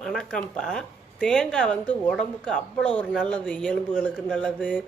வணக்கம்ப்பா. தேங்காய் வந்து உடம்புக்கு அவ்வளோ ஒரு நல்லது. எலும்புகளுக்கு நல்லது.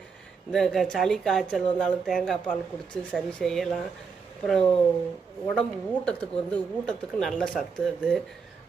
இந்த க- சளி காய்ச்சல் வந்தாலும் தேங்காய் பால் குடித்து சரி செய்யலாம். அப்புறம் உடம்பு ஊட்டத்துக்கு வந்து ஊட்டத்துக்கு நல்ல சத்து அது.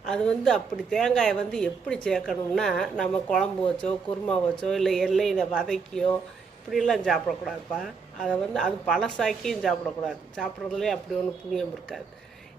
அது வந்து அப்படி தேங்காயை வந்து எப்படி சேர்க்கணும்னா நம்ம குழம்பு வச்சோ குருமா வச்சோ இல்லை எல்லையில் வதக்கியோ இப்படிலாம் சாப்பிடக்கூடாதுப்பா. அதை வந்து அது பழசாக்கியும் சாப்பிடக்கூடாது. சாப்பிட்றதுலேயே அப்படி ஒன்றும் புண்ணியம் இருக்காது.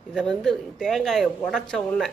இதை வந்து தேங்காயை உடச்ச உடனே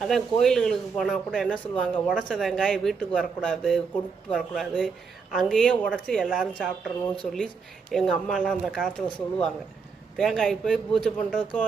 அதான் கோயில்களுக்கு போனால் கூட என்ன சொல்லுவாங்க உடச்ச தேங்காயை வீட்டுக்கு வரக்கூடாது கொண்டு வரக்கூடாது. அங்கேயே உடச்சி எல்லாரும் சாப்பிட்றணும்னு சொல்லி எங்கள் அம்மாலாம் அந்த காலத்தில் சொல்லுவாங்க. தேங்காய் போய் பூஜை பண்ணுறதுக்கோ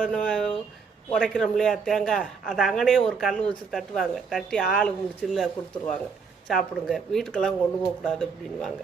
உடைக்கிறோம் இல்லையா தேங்காய் அதை அங்கனே ஒரு கல் வச்சு தட்டுவாங்க. தட்டி ஆள் முடிச்சில்ல கொடுத்துருவாங்க. சாப்பிடுங்க வீட்டுக்கெல்லாம் கொண்டு போகக்கூடாது அப்படின்வாங்க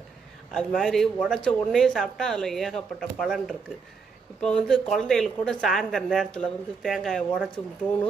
அது மாதிரி உடச்ச உடனே சாப்பிட்டா அதில் ஏகப்பட்ட பலன் இருக்குது இப்போ வந்து குழந்தைகளுக்கு கூட சாயந்தர நேரத்தில் வந்து தேங்காயை உடச்சி தூணு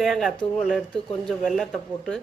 தேங்காய் துருவல் எடுத்து கொஞ்சம் வெல்லத்தை போட்டு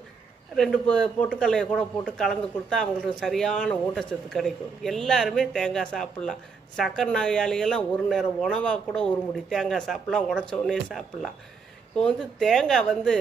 ரெண்டு பொ பொட்டுக்கல்லையை கூட போட்டு கலந்து கொடுத்தா அவங்களுக்கு சரியான ஊட்டச்சத்து கிடைக்கும். எல்லாருமே தேங்காய் சாப்பிட்லாம். சக்கரை நோயாளிகள்லாம் ஒரு நேரம் உணவாக கூட ஒரு முடி தேங்காய் சாப்பிட்லாம் உடச்ச உடனே சாப்பிட்லாம். இப்போ வந்து தேங்காய் வந்து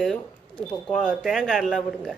இப்போ கொ தேங்காய் எல்லாம் விடுங்க.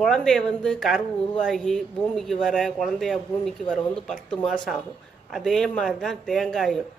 குழந்தைய வந்து கரு உருவாகி பூமிக்கு வர குழந்தைய பூமிக்கு வர வந்து பத்து மாதம் ஆகும். அதே மாதிரி தான் தேங்காயும்.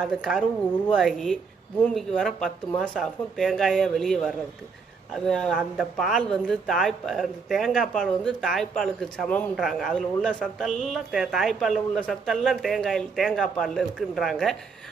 அது கரு உருவாகி பூமிக்கு வர பத்து மாதம் ஆகும் தேங்காயாக வெளியே வர்றதுக்கு. அது அந்த பால் வந்து தாய்ப்பா அந்த தேங்காய் பால் வந்து தாய்ப்பாலுக்கு சமம்ன்றாங்க. அதில் உள்ள சத்தெல்லாம் தே தாய்ப்பாலில் உள்ள சத்தெல்லாம் தேங்காயில் தேங்காய் பாலில் இருக்குன்றாங்க.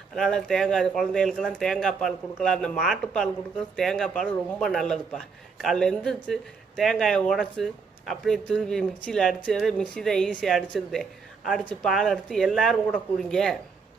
அதனால் தேங்காய் குழந்தைகளுக்கெல்லாம் தேங்காய் பால் கொடுக்கலாம். அந்த மாட்டுப்பால் கொடுக்குறது தேங்காய் பால் ரொம்ப நல்லதுப்பா. காலைல எழுந்திரிச்சு தேங்காயை உடச்சி அப்படியே துருவி மிக்சியில் அடிச்சு அதே மிக்சி தான் ஈஸியாக அடிச்சிருந்தேன் அடித்து பால் எடுத்து எல்லாரும் கூட குடிங்க.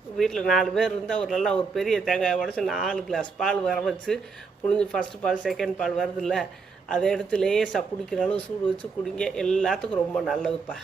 வீட்டில் நாலு பேர் இருந்தால் ஒரு நல்லா ஒரு பெரிய தேங்காயை உடச்சி நாலு கிளாஸ் பால் வர வச்சு புழிஞ்சு ஃபஸ்ட்டு பால் செகண்ட் பால் வருதுல்ல அதை எடுத்து லேசாக குடிக்கிற அளவு சூடு வச்சு குடிங்க. எல்லாத்துக்கும் ரொம்ப நல்லதுப்பா.